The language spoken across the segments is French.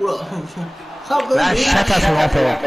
Oula. Ah, bah, La chatte à son grand-père.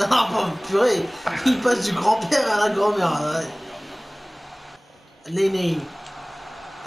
Ah, bah, purée. Il passe du grand-père à la grand-mère. Néné.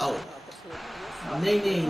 Oh. Néné.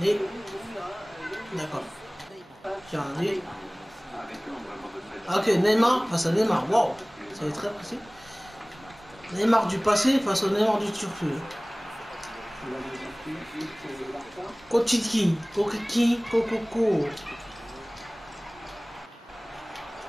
Né. D'accord. Tiens, lui. Ah, Ok, Neymar face à Neymar. Wow. Ça va être très précis. Neymar du passé face au Neymar du futur. Kochiki, Kokiki, Kokoko.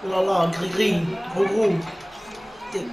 Oh là là, gris gris, gros gros. T'es-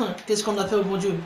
Oh. Qu'est-ce qu'on a fait au bon Dieu?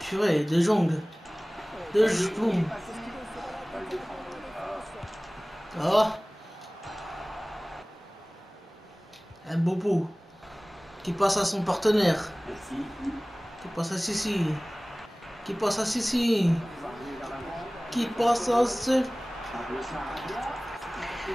Purée, de jong. De jong. Ah. Un bobo qui passe à son partenaire. Qui passe à Sissi. Qui passe à Sissi. Qui passe à ce...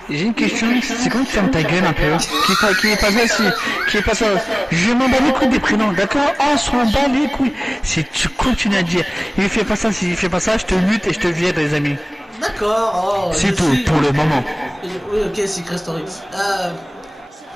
J'ai une question, c'est quand tu fermes ta gueule un peu Qui est pas, qui est pas ça, si, qui est pas ça Je m'en bats les couilles des prénoms, d'accord? On s'en bat les couilles Si tu continues à dire, il fait pas ça, s'il fait pas ça, je te mute et je te vire les amis. D'accord. oh, C'est tout, suis- pour le moment. Oui, ok, c'est Crestorix. Euh,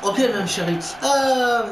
ok, même Cherix. Euh,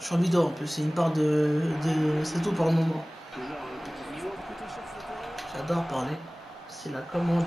je suis en vidéo en plus, c'est une part de. de c'est tout pour le moment. J'adore parler. C'est la commande.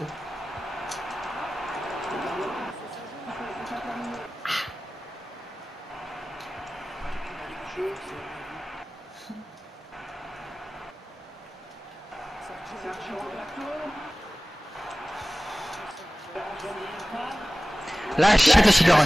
La chatte à Sidoran.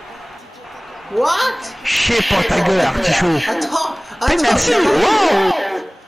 What? Chier pour ta gueule, artichaut. Attends, attends. merci, wow.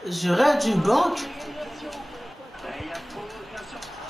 Je rêve d'une banque.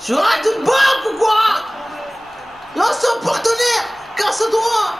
Je rêve d'une banque ou quoi? L'ancien partenaire Casse-toi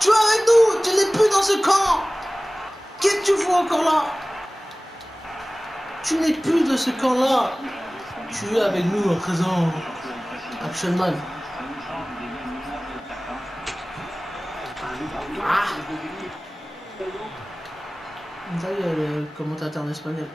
Tu es avec nous Tu n'es plus dans ce camp. Qu'est-ce que tu fous encore là? Tu n'es plus de ce camp-là. Tu es avec nous à présent Action Man Ah Ça y est, le commentateur en espagnol.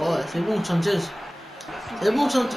Oh, c'est bon, Sanchez. C'est bon, Sanchez.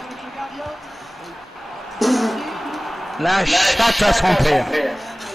La chatte à son père.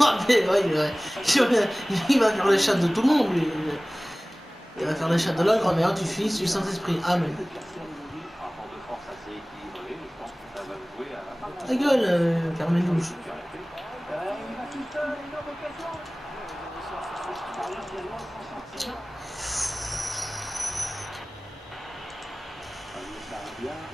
Ah, mais ouais, ouais. Il va faire les chats de tout le monde, lui. Il va faire les chats de la grand-mère, du fils, du Saint-Esprit. Amen. Ta gueule, euh, Carmen Douche.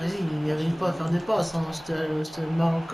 Vas-y, il n'y arrive pas à faire des passes, hein, c'était Maroc.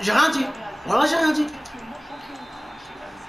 J'ai rien dit. Voilà, j'ai rien dit.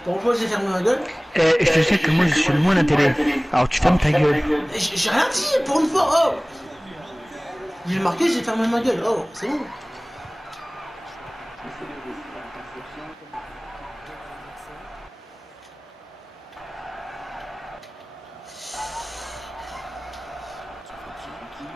Pourquoi j'ai fermé ma gueule Eh, je te sais que moi je suis le moins à télé. Alors tu fermes ta gueule. J'ai rien dit pour une fois. Oh J'ai marqué, j'ai fermé ma gueule. Oh, c'est bon.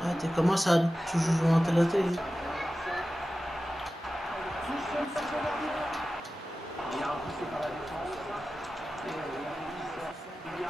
Ah, t'es comment ça Tu joues en télé télé La chatte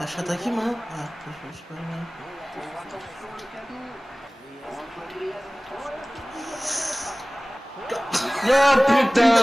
Ah, je sais pas. Oh putain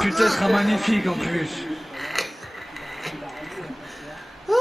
Putain, ce sera magnifique en plus. Ah,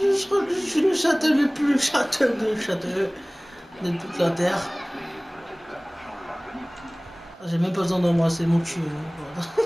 je, je crois que je suis le château le plus château de château de toute la terre. Ah, J'ai même pas besoin d'embrasser mon cul. hein.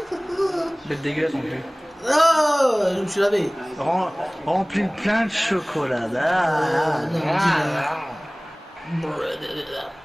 Bête dégueulasse en plus. Oh, je me suis lavé. Rem- Rempli de plein de chocolat. Ah, Ah, non, ah, dis-le. ah. Ah.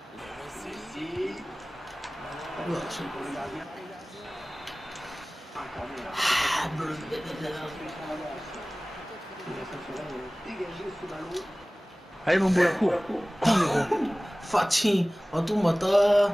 Allez mon beau, cours. Cours gros. Fatih, mà ta.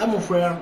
Ah, mon frère.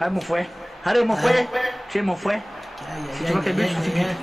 Allez mon frère. Allez mon frère. Tu es mon frère. Aïe, Si aïe, tu vois quel but, aïe, tu aïe, dis aïe.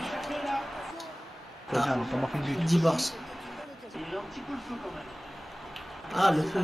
Regarde, t'as marqué le but. Divorce. Ah, le feu.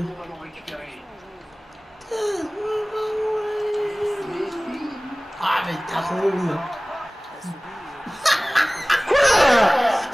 Ah, mais t'as roule.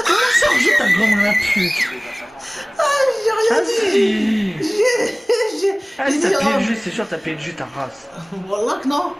Comment ça joue ta gomme la pute Ah, j'ai rien dit. J'ai. J'ai. Ah, j'ai si dit, t'as payé le jus, c'est sûr t'as payé le jus ta race. Voilà que non.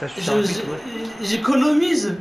T'as sucé Je- l'arbitre, ouais. je- J'économise.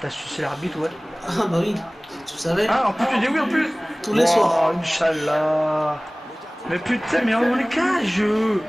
T'as sucé l'arbitre, ouais. Ah, bah oui. Tu savais. Ah, en plus tu dis oui en plus Tous les Oh, soirs. Inch'Allah. Mais putain, mais on est cageux.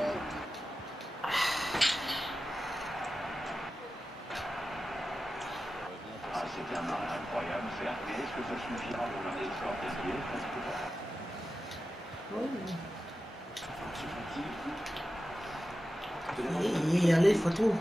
Allez, allez, photo.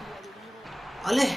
Allez.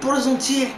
Pour les entiers.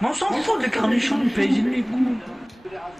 Mais on s'en fout des carnichons, ils payent les coups.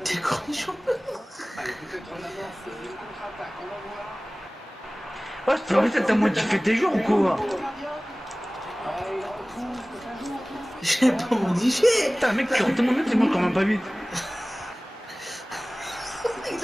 T'es cornichon. Ouais, c'est vrai, t'as modifié tes jours ou quoi J'ai pas modifié. Putain, mec, tu rentres mon c'est moi quand même pas vite.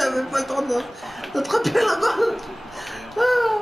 Avaient pas le temps d'attraper la balle. Ah,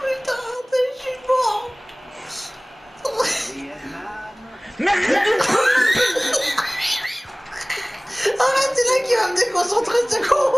putain, je suis mort. Mais arrête Arrête, c'est là qui va me déconcentrer, ce con.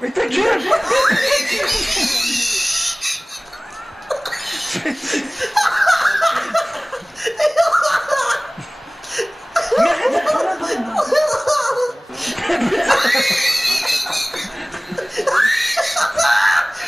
Mais ta gueule Mais arrête de prendre la balle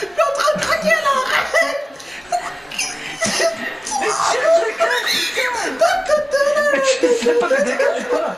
Je suis en train de craquer là, arrête. Pas ou pas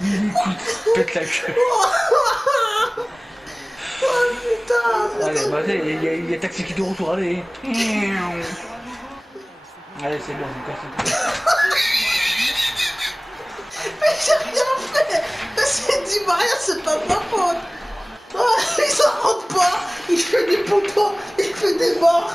Mais écoute, pète la gueule. Oh putain. Allez, vas-y, il y, a- il taxi qui est de retour, allez. Allez, c'est bon, on casse Mais j'ai rien fait C'est dit Maria, c'est pas ma faute Ah, Il s'en rentre pas Il fait des pompons, il fait des morts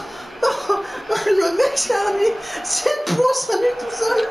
Le mec, c'est un c'est une pousse lui tout seul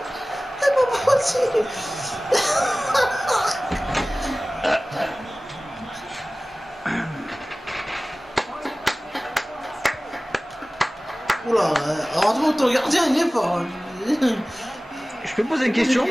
Pas possible Oula, heureusement ton gardien il est fort Je peux te poser une question?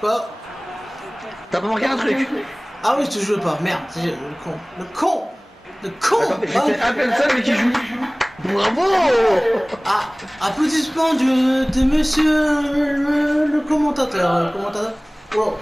Quoi? T'as pas marqué un truc? Ah oui, tu joues pas, merde, le con. Le con! Le con! Attends, j'étais à peine seul mais qui joue? Bravo Ah, applaudissements de, de monsieur le, le commentateur. Le commentateur. Wow.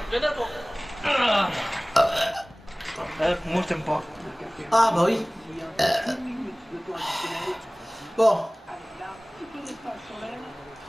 Euh, moi je t'aime pas. Ah bah oui. Euh. Bon.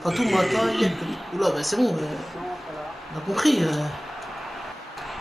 Pas tout le matin, il y a... Oula, bah c'est bon, euh, on a compris. euh.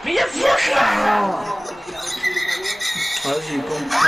Mais y'a fuck là Vas-y, comprends.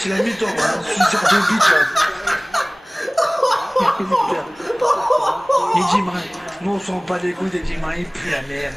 C'est la mi-temps, hein. Suceur de bite là. Les Jimra, nous on s'en bat les couilles des Jimra, il pue la merde.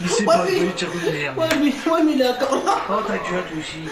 Il sait pas mais- jouer, il tire de merde. Ouais, mais, ouais, mais il est encore là. Oh ta gueule aussi.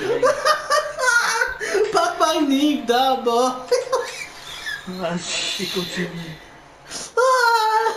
Papa Nick d'abord. Vas-y, continue. Ah,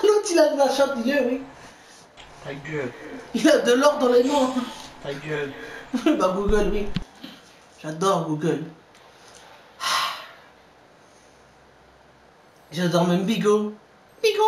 l'autre il a de la chatte, oui. Ta gueule, Il a de l'or dans les mains. ta gueule. bah Google, oui. J'adore Google. J'adore même Bigo. Bigo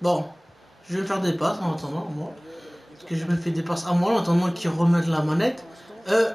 Bon, je vais faire des passes en attendant, moi. Parce que je me fais des passes à moi en attendant qu'il remette la manette. Euh...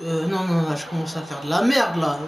Euh, non, non, là, je commence à faire de la merde, là.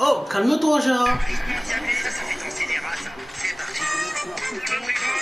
Oh, calme-toi, Gérard.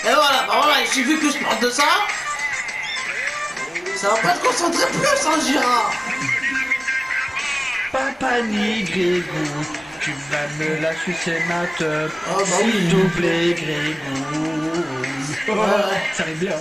Et voilà, bah voilà, il suffit que je parle de ça. Ça va pas te concentrer plus, hein, Gérard. Papa ni Grégou, tu vas me la sucer ma teub. Ah, bah oui. S'il te plaît, Grégou. Ouais, ouais. Ça arrive bien.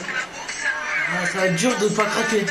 Ah, ça va être dur de pas craquer.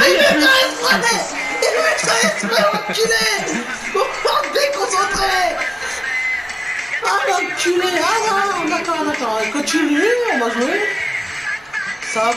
Mais il fait ça Ah l'enculé Ah non, d'accord, d'accord. Continue, on va jouer. Ça,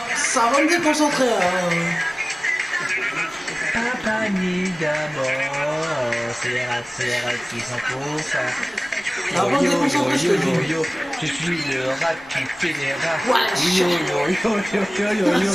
va me déconcentrer. Hein. Papa d'abord, c'est rat, c'est qui s'en pour ça. Ah, je te yo, dis. yo, je suis le rat qui fait des rats. Yo, yo, yo, yo, yo, yo, yo.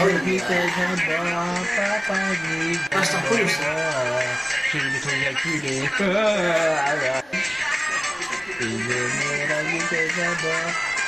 Papa ni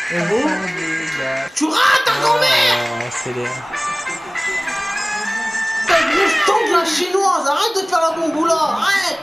d'abord. Tu rates ta grand-mère Oh, c'est l'air. Ta grosse tante la chinoise, arrête de faire la bamboula, arrête.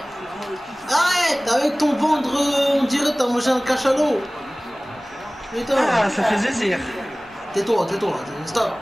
Arrête. Avec ton ventre, euh, on dirait t'as mangé un cachalot. Putain Ah, ça fait zézir. Tais-toi, tais-toi, stop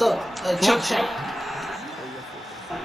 Tiens, Ouais. tiens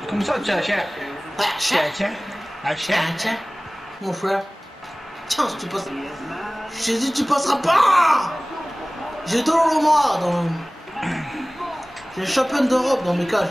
Comme ça, tiens Mon frère. Tiens, si tu passes... Je t'ai dit tu passeras pas. J'ai de l'eau moi dans... J'ai le champion d'Europe dans mes cages.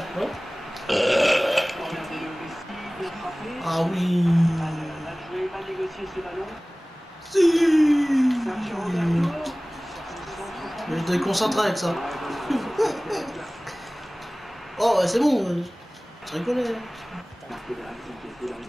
Ah oui. Si. Je te déconcentre avec ça. Oh, c'est bon. euh, Tu rigolais.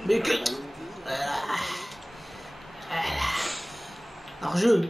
Mais que... Voilà. Hors-jeu.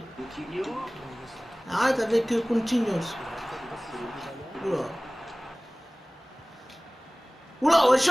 Arrête avec euh, Continuous. Oula. Oula, wesh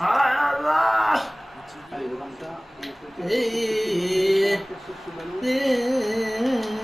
Ah là là Eh, eh, eh, eh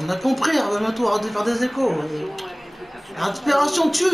On a compris, reviens-toi, arrête de faire des échos. Inspiration tue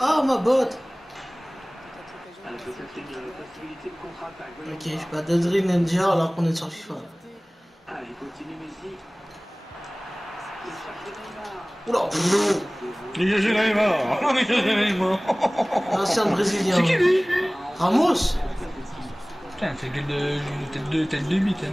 Ah, ma botte Ok, je suis pas de Dream Ninja alors qu'on est sur FIFA. Oula J'ai la mort. J'ai la mort. Ancien brésilien. C'est qui lui? Ramos Putain, c'est gueule de tête de tête de bite. Hein.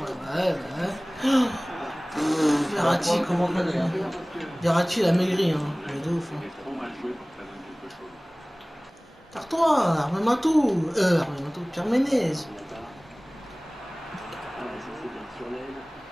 Ouais, ouais, ouais. Verratti, comment on dit Verratti, il a maigri, hein. Mais de ouf. Hein. Tire-toi, Armematou Euh, Armematou, Pierre Ménez.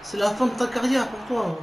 C'est la fin de ta carrière pour toi.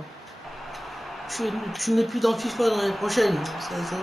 Tu, n'es plus dans FIFA l'année prochaine. Ça-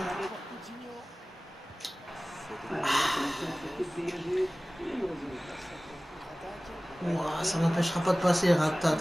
Ouah, ça n'empêchera pas de passer, Ratat.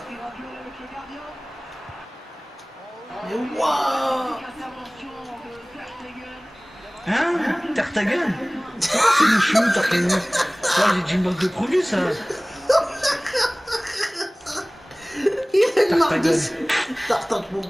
Mais waouh Hein? Tartagan C'est le chou, Tartagan. Ouais, j'ai dit une marque de produit, ça. Il a une marque de... Tartagon. Tartan, bon,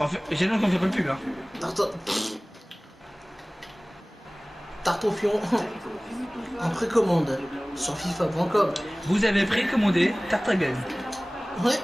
En fait, j'ai l'air qu'on fait pas le pub, hein. Tartan... Tartofion en précommande sur FIFA.com. Vous avez précommandé Tartagan. Ouais.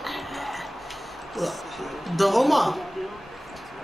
Voilà. Dans Roma,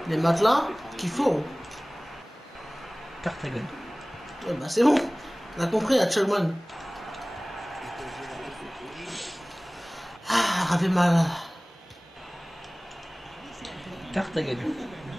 les matelas qu'il faut. Tartagan. Ouais, bah c'est bon. On a compris à Chalman. Ah, avait mal. Tartagan.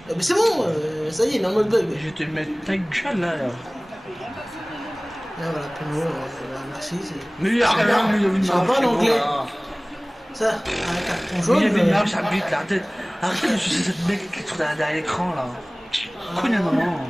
Eh, Mais c'est bon, euh, ça y est, il est en mode bug. Je vais te mettre ta gueule, là, alors. Là, voilà, Pino, euh, merci. c'est- Mais il y a rien, mais il y a une Ça va marche, pas, l'anglais là. Ça, avec un carton jaune. il y une euh, marche arbitre, là. Arrête, arrête de sucer cette mec qui est derrière l'écran, là. Connais maman.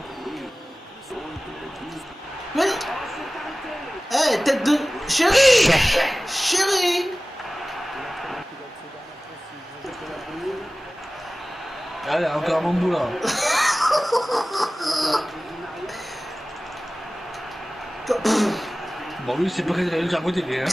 Mais. Eh, tête de. Chérie Chérie Allez, encore un bambou là. bon, lui, c'est pas lui. Hein.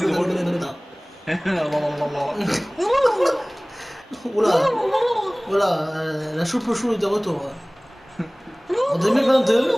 c'est drôle. Oula, voilà, euh, la choupe chou est de retour. En 2022,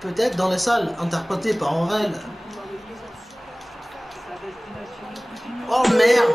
peut-être dans les salles interprétées par Aurel. Oh merde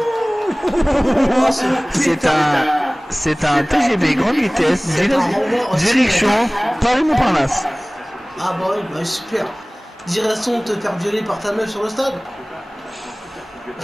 oh, C'est un, c'est un TGV grande vitesse, direction Paris-Montparnasse. Ah bah oui, bah super. Direction te faire violer par ta meuf sur le stade.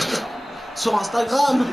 Sur Instagram.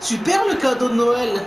Super le cadeau de Noël.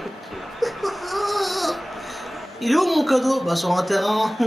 Il est où mon cadeau? Bah sur un terrain.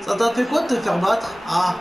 Ça t'a fait quoi de te faire battre? Ah.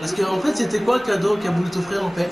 Parce que en fait c'était quoi le cadeau qu'a voulu t'offrir en fait?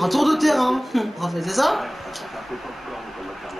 Un tour de terrain. En fait c'est ça?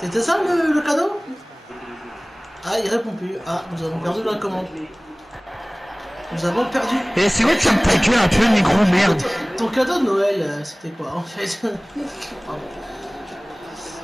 C'était ça le, cadeau? Ah il répond plus. Ah nous avons perdu la commande. Nous avons perdu. Et eh, c'est quoi tu ta gueule un peu, gros merde Ton cadeau de Noël, euh, c'était quoi en fait?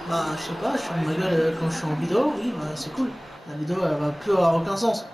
Bah, je sais pas, je suis ma gueule euh, quand je suis en vidéo, oui, bah, c'est cool. La vidéo, elle va plus avoir aucun sens.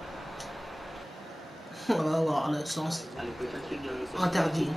On va avoir le sens interdit.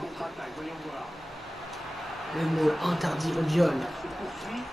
Le mot interdit au viol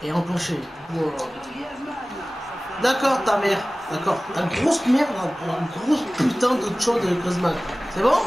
et enclenché. D'accord, ta mère. D'accord. Ta grosse merde, une grosse putain de chose de Griezmann. C'est bon?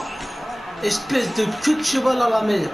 Espèce de cul de cheval à la mer.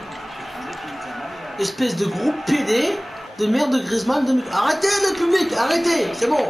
Espèce de gros PD de merde de Griezmann. De... Arrêtez le public, arrêtez, c'est bon.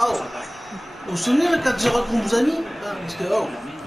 Oh. Vous vous souvenez le 4-0 qu'on vous a mis Parce que, oh,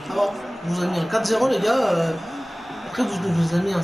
ah bon, vous avez mis un 4-0 les gars. Euh... Après vous, vous avez mis un 6-1,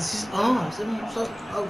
c'est bon, ça. Oh.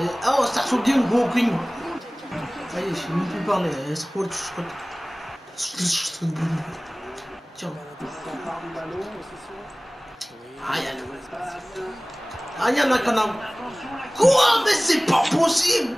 Et, oh, Star Game, gros Queen. Ça y je sais même plus parler. Tiens. Aïe, aïe. Aïe, canard. Quoi Mais c'est pas possible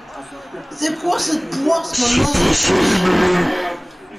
C'est quoi cette poisse maintenant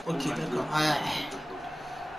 Ok, d'accord.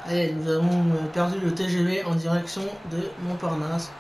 Allez, nous avons perdu le TGV en direction de Montparnasse.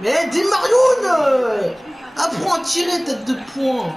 Mais Di Marioun Apprends à tirer, tête de poing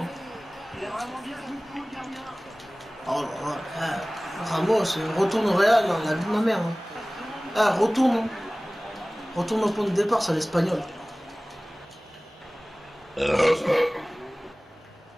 Oh là là, ah, Ramos, retourne au Real, hein, la vie de ma mère. Hein. Ah, retourne. Hein. Retourne au point de départ, c'est l'espagnol. Euh.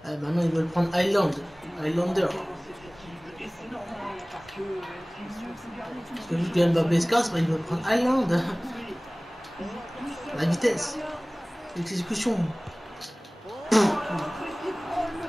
Ah, maintenant ils veulent prendre Island, Islander. Parce que vu que Mbappé se casse, bah, ils veulent prendre Island. La vitesse. L'exécution.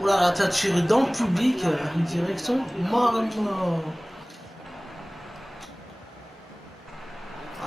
Oula, là, t'as tiré dans le public, euh, en direction Marmo.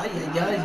Aïe, aïe, aïe.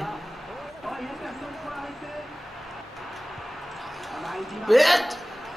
Mais,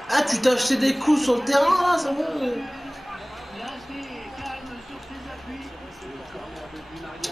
ah, tu t'as acheté des coups sur le terrain, là, ça va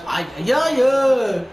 Aïe, aïe, aïe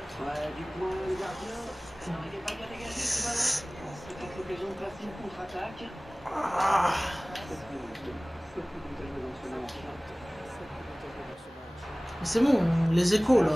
C'est bon, les échos là.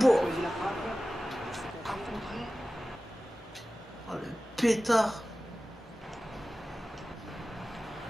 Bon. Oh le pétard.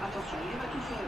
Attention, il va tout seul.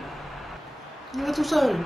Il va tout seul.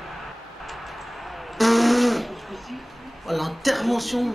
L'intervention.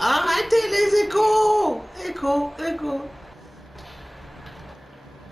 Arrêtez les échos Écho, écho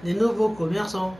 Les nouveaux commerçants.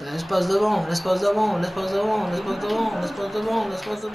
L'espace devant, l'espace devant, l'espace devant, l'espace devant, l'espace devant, l'espace devant.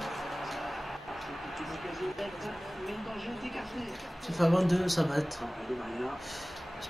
FIFA 22, ça va être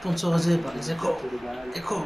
sponsorisé par les échos. Échos.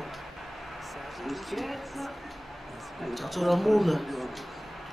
Tiens, la moule.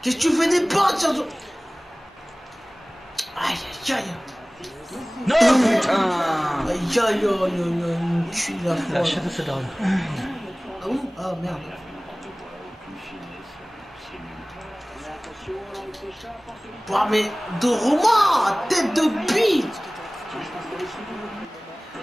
Qu'est-ce que tu fais des potes, tiens, Aïe, aïe, aïe. Non, putain Aïe, aïe, aïe, aïe, aïe, cul la fois. La chatte se donne. Ah bon Ah, merde. Bah, mais de Romain, tête de bite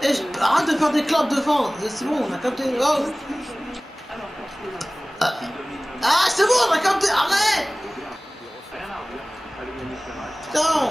Eh, je- arrête de faire des claps devant. C'est bon, on a capté. Oh. Ah, Ah, c'est bon, on a capté. Arrête. Putain.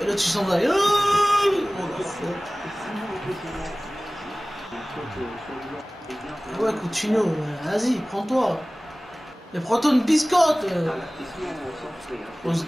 Et là, tu s'en vas. Oh, ouais, Coutinho, euh, vas-y, prends-toi. Mais prends-toi une biscotte. euh. On se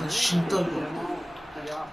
Ah, un Shinto.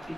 Tu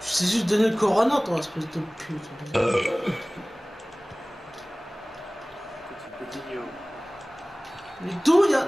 sais juste donner le Corona, toi, espèce de pute. Mais d'où il y a...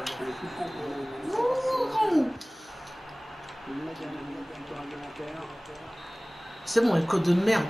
C'est bon, codes de merde.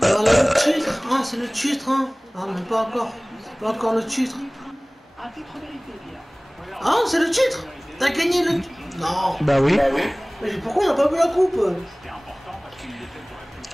Alors le titre, hein, c'est le titre, hein. Ah, mais pas encore. Pas encore le titre. Ah, c'est le titre T'as gagné le... Non. Bah oui. Mais pourquoi on n'a pas vu la coupe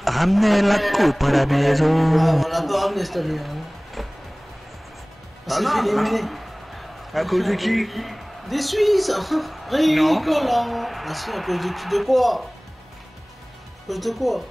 Ramenez la coupe à la Ah, maison. On l'a pas ramené cette année. Hein. On s'est fait éliminer. À cause de qui Des Suisses Ricola Ah si, à cause de qui De quoi À cause de quoi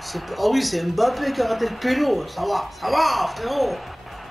C'est pas- Ah oui, c'est Mbappé qui a raté le péno. Ça va, ça va, frérot.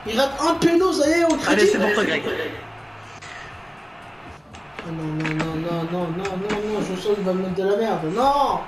Il rate un péno, ça y est, Allez, c'est pour toi, Greg. Ah non, non, non, non, non, non, non, non, je sens qu'il va me mettre de la merde. Non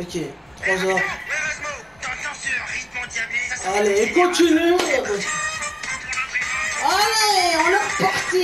Ok, 3 heures. Allez, continue Allez, on est reparti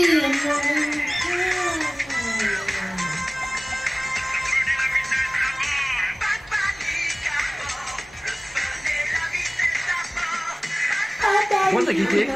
Pourquoi t'as quitté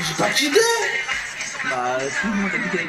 J'ai pas quitté Bah, tout le monde a quitté.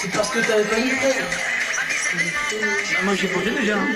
C'est parce que t'avais pas livré. Bah, moi j'ai posé déjà. hein.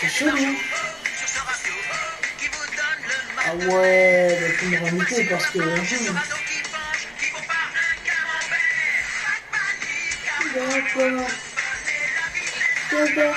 C'est chelou. Ah ouais, bah tu muté parce que... D'accord. D'accord.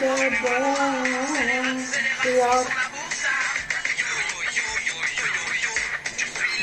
D'accord. Dios.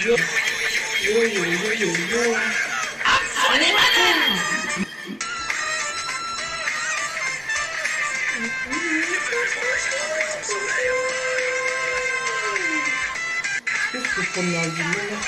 Yo, yo, yo, yo, yo, yo. Con la lluvia.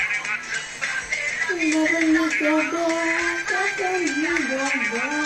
No vengo a ver, no vengo a ver.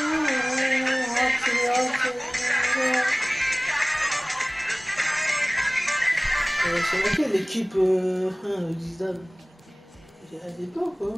L'équipe euh, Zidane Elle est pas quoi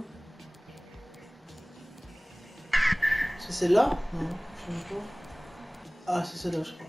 C'est celle-là? Non, je sais pas. Ah, c'est celle-là, je crois.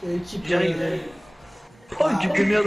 C'est l'équipe. J'arrive. euh, Oh, une de merde.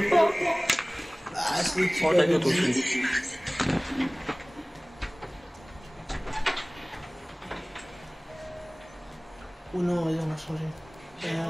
Ah, c'est l'équipe. Oh, t'as avec bientôt Zidane. aussi. Ou non, vas-y, on a changé. Euh,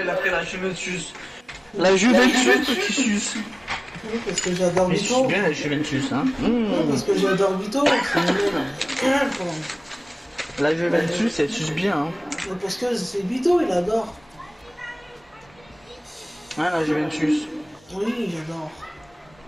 Allez, là, après la Juventus. La Juventus qui suce. Oui, parce que j'adore Vito. bien la Juventus, hein. Oui, Mmh. parce que j'adore Vito. Hein. La Juventus, elle suce bien, hein. Mais Parce que c'est Vito, il adore. Hein, la Juventus. Oui, j'adore.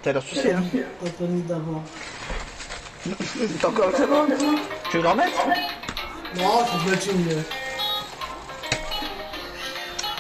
T'as l'air sucé, hein. Compagnie d'abord. T'as encore ça va Tu veux le remettre? Non, faut mettre une.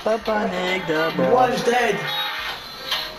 Papa Nick d'abord. Moi, je t'aide.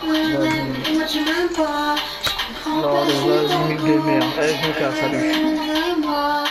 Moi tu m'aimes pas. Je comprends pas, je suis dans de merde. Allez, je me casse, salut. moi,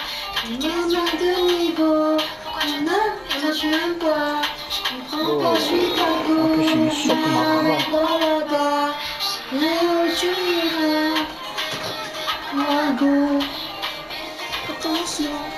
je de niveau. Pourquoi tu m'aimes et moi tu m'aimes pas. Je comprends pas, je suis dans go. En plus, il me choque ma maman. là-bas, je sais où tu irais. Moi, go. Attention.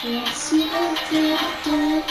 Si belle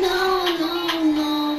Non, non, non.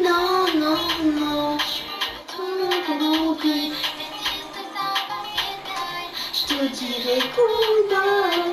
Non, non, non. Je te dirai goodbye.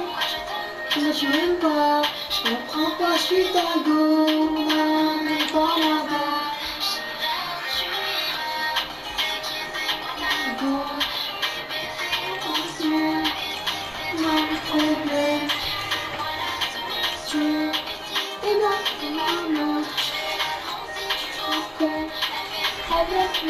Mais je m'aime pas, je comprends pas, je suis ta go. Mais pas là-bas.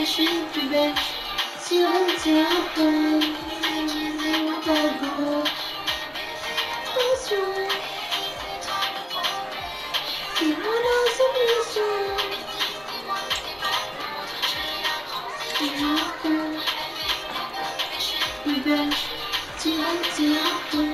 Mes suis plus belle, sur un serpent, Attention, c'est moi la solution. Plus belle, sur un serpent,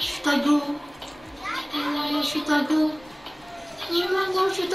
je suis ta je suis je suis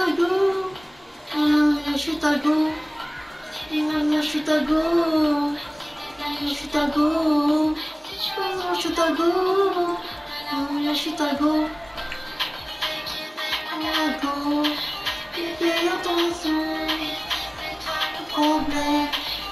je suis. Je suis ta go. je suis ta go. je suis ta go. je suis ta go. Fais attention. Problème.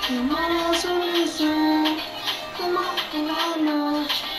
Comment la solution. Comment on la marche.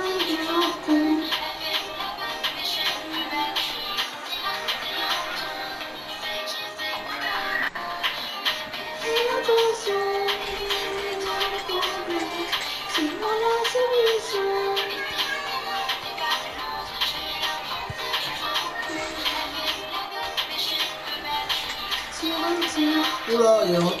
Oula, il y a